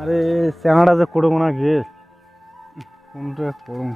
আরে চ্যাংড়া যে করব না গিয়ে কোনটা করুন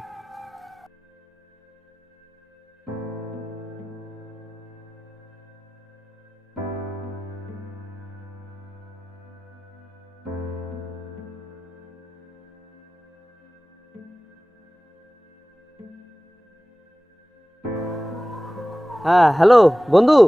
হ্যাঁ হ্যালো বন্ধু।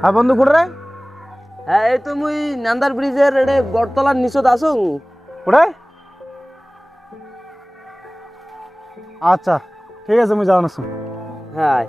হ্যাঁ বন্ধু কোথায়? হ্যাঁ এই তো মুই নান্দার ব্রিজের এড়ে বটতলার নিচত আসুন কোথায় আচ্ছা ঠিক আছে আমি যাওয়া শুন হ্যাঁ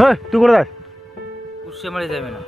হ্যাঁ তুই করে দেখ উৎসে মারি যাবে না।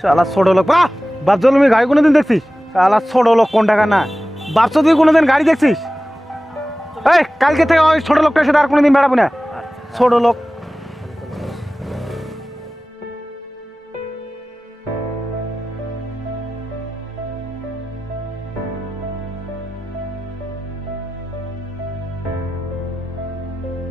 শালা ছোট লোক বা বাপ জল গাড়ি কোনোদিন দেখছিস? শালা ছোট লোক কোন টাকা না। বাপ তুই কোনোদিন গাড়ি দেখছিস? এই কালকে থেকে ওই ছোট লোকটার সাথে আর কোনোদিন বেড়াবো না। ছোট লোক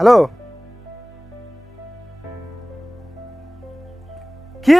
হ্যালো কি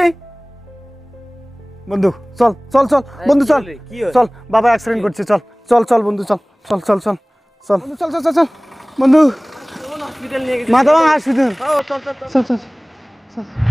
বন্ধু চল চল চল বন্ধু চল কি চল বাবা অ্যাক্সিডেন্ট করছে চল চল চল বন্ধু চল চল চল চল চল চল চল চল চল বন্ধু ভাঙা হসপিটাল চল চল চল চল চল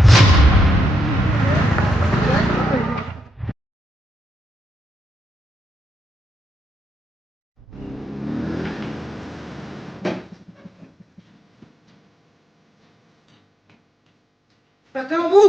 বাবু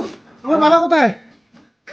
আমার বাবা কোথায়?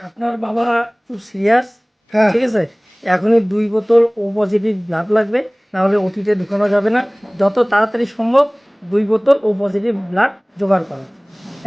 আপনার বাবা খুব সিরিয়াস হ্যাঁ। ঠিক আছে? এখনই দুই বোতল ও পজিটিভ ব্লাড লাগবে নাহলে অতীতে ঢুকানো যাবে না। যত তাড়াতাড়ি সম্ভব দুই বোতল ও পজিটিভ ব্লাড জোগাড় করা।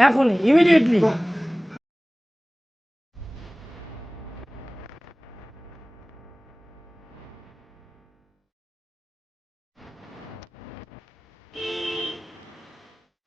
এখনই ইমিডিয়েটলি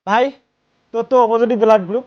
ভাই তোর তো পজিটিভ ব্লাড গ্রুপ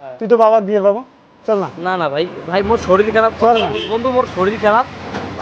তুই তো বাবার বিয়ে বাবা। চল না। না না ভাই ভাই মোর শরীর খারাপ। চল না। বন্ধু মোর শরীর খারাপ।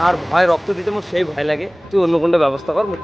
আর ভয় রক্ত দিতে মোর সেই ভয় লাগে। তুই অন্য কোনটা ব্যবস্থা কর মোর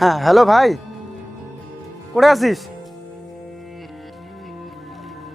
হ্যাঁ হ্যালো ভাই। কোথায় আছিস?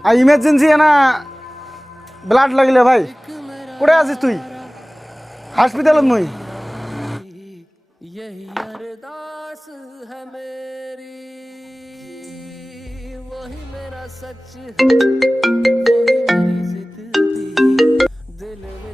আর ইমার্জেন্সি না ব্লাড লাগলে ভাই। কোথায় আছিস তুই? হসপিটালত মই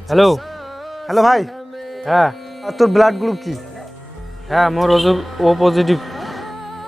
হ্যালো হ্যালো ভাই হ্যাঁ আর তোর ব্লাড গ্রুপ কি হ্যাঁ মোর ও পজিটিভ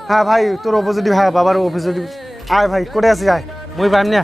হ্যাঁ ভাই তোর ও পজিটিভ হ্যাঁ বাবার ও পজিটিভ আয় ভাই কোথায় আছিস? আয়। মুই পাইম না।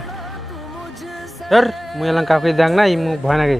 ধর মুই এলাম কাউকে দেখ না ই মোক ভয় নাগে।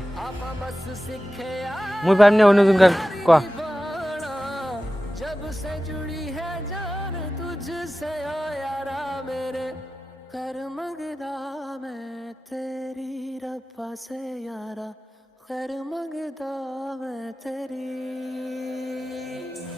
মুই পাইম না অন্য জন কাক ক ওই সন্ধ্যা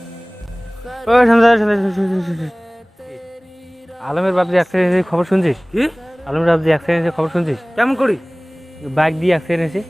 সন্ধ্যা আলমের বাবজি অ্যাক্সিডেন্টের খবর শুনছিস? কি? আলমের বাবজি অ্যাক্সিডেন্টের খবর শুনছিস? কেমন করি? বাইক দিয়ে অ্যাক্সিডেন্ট হয়েছে।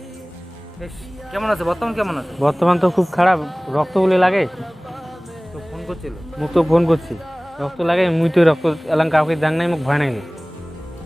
কেমন আছে? বর্তমান কেমন আছে? বর্তমান তো খুব খারাপ রক্ত বলে লাগে। তো ফোন করছিল। মুখ তো ফোন করছি। রক্ত লাগে মুই তো রক্ত এলাম কাউকে দেখ নাই মোক ভয় নাই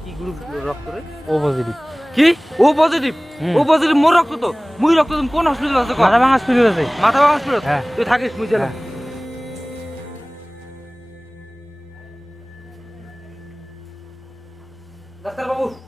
কি গ্রুপ রক্ত রে? ও পজিটিভ কি? ও পজিটিভ ও পজিটিভ মোর রক্ত তো? মুই রক্ত কোন হসপিটাল আছে কর? মাথা ভাঙা হসপিটাল আছে। মাথা ভাঙা হসপিটাল হ্যাঁ। তুই থাকিস মুই চলে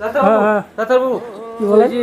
বাবু ডাক্তার বাবু কি বলে? যে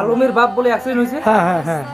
আলমের বাপ বলে অ্যাক্সিডেন্ট হয়েছে। হ্যাঁ হ্যাঁ হ্যাঁ।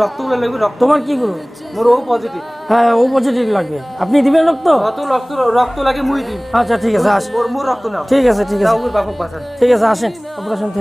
রক্তগুলো লাগবে রক্ত। তোমার কি করব মোর ও পজিটিভ হ্যাঁ ও পজিটিভ লাগবে আপনি দিবেন রক্ত? কত রক্ত রক্ত লাগে মুই দিন আচ্ছা ঠিক আছে আস। মোর মোর রক্ত নাও। ঠিক আছে ঠিক আছে। তাও বাপক বাঁচান। ঠিক আছে আসেন। অপারেশন আসেন।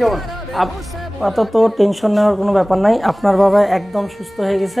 কেমন? আপাতত টেনশন নেওয়ার কোনো ব্যাপার নাই। আপনার বাবা একদম সুস্থ হয়ে গেছে।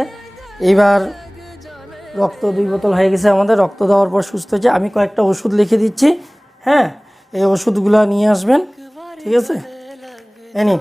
এইবার রক্ত দুই বোতল হয়ে গেছে আমাদের, রক্ত দেওয়ার পর সুস্থ হয়েছে। আমি কয়েকটা ওষুধ লিখে দিচ্ছি হ্যাঁ? এই ওষুধগুলো নিয়ে আসবেন, ঠিক আছে? এ নিন,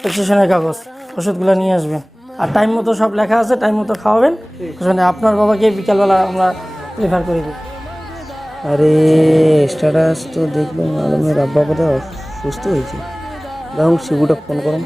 প্রেসক্রিপশনের কাগজ, ওষুধগুলো নিয়ে আসবেন। আর টাইম মতো সব লেখা আছে টাইম মতো খাওয়াবেন। মানে আপনার বাবাকে বিকালবেলা আমরা প্রেফার করে দিই। আরে স্ট্যাটাস তো দেখলাম আলমের আব্বা বোধ সুস্থ হয়েছে। দেখুন শিবুটা ফোন করুন।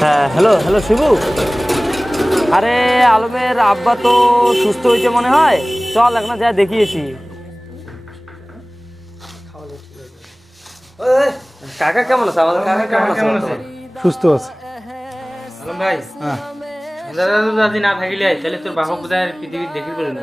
হ্যাঁ হ্যালো হ্যালো শিবু। আরে আলমের আব্বা তো সুস্থ হয়েছে মনে হয়। চল এখন যা দেখিয়েছি। কাকা কেমন আছে? আমাদের কাকা কেমন আছে? সুস্থ আছে। আলম ভাই হ্যাঁ। দাদা যদি না থাকিলে তাহলে তোর বাপক বোধহয় পৃথিবীর দেখি পেল না।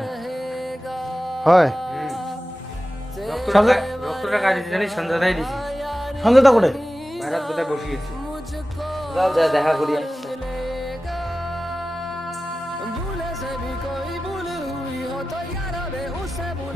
হয়। রক্তটা রক্তটা কাটি জানি সন্ধ্যাটাই দিছি সঞ্জয়দা করে বাইরাত বোধহয় বসিয়েছি। যাও যা দেখা করি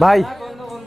ভাই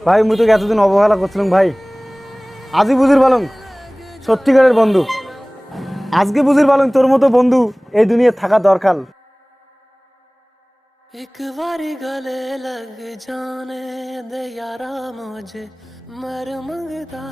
ভাই মুই তোকে এতদিন অবহেলা করছিলাম ভাই আজই বুঝির পালং সত্যিকারের বন্ধু আজকে বুঝির পালং তোর মতো বন্ধু এই দুনিয়ায় থাকা দরকার एक बारी गले लग जाने दे यारा मुझे मर मंगता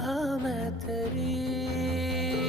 मैं तेरी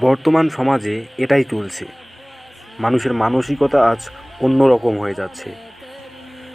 বর্তমান সমাজে এটাই চলছে মানুষের মানসিকতা আজ অন্য রকম হয়ে যাচ্ছে।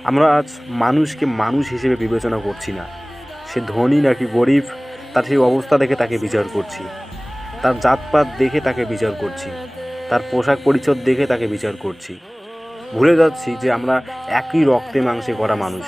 আমরা আজ মানুষকে মানুষ হিসেবে বিবেচনা করছি না। সে ধনী নাকি গরিব, তার সেই অবস্থা দেখে তাকে বিচার করছি। তার জাতপাত দেখে তাকে বিচার করছি। তার পোশাক পরিচ্ছদ দেখে তাকে বিচার করছি। ভুলে যাচ্ছি যে আমরা একই রক্তে মাংসে করা মানুষ।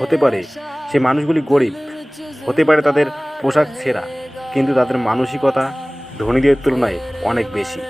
হতে পারে সে মানুষগুলি গরিব, হতে পারে তাদের পোশাক ছেঁড়া, কিন্তু তাদের মানসিকতা ধনীদের তুলনায় অনেক বেশি।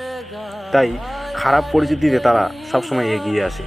তাই খারাপ পরিস্থিতিতে তারা সবসময় এগিয়ে আসে।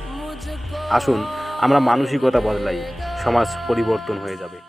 আসুন, আমরা মানসিকতা বদলাই, সমাজ পরিবর্তন হয়ে যাবে।